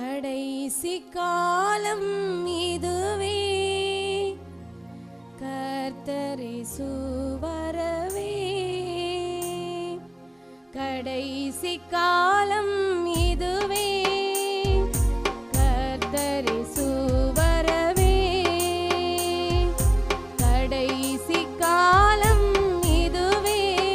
கடைசி காலம் இதுவே. கர்த்தரை சுவரவே. கடைசி காலம்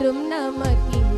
இனி ஒன்றும்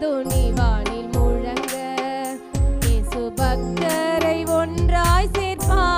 துணி வானில் முழங்க. இயேசு பக்தரை ஒன்றாய் சேர்ப்பார்.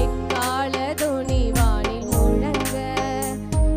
எக்கால துணி வானில் முழங்க.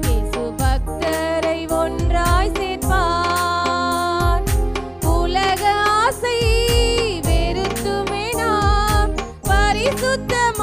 இயேசு பக்தரை ஒன்றாய் சேர்ப்பார். உலக ஆசை வெறுத்துமே நாம். பரிசுத்தமாக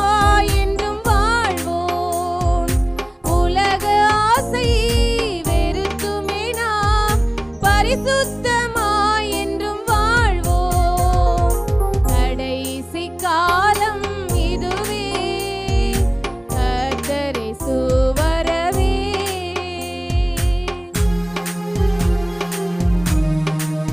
God.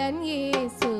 பாலன் ஏசு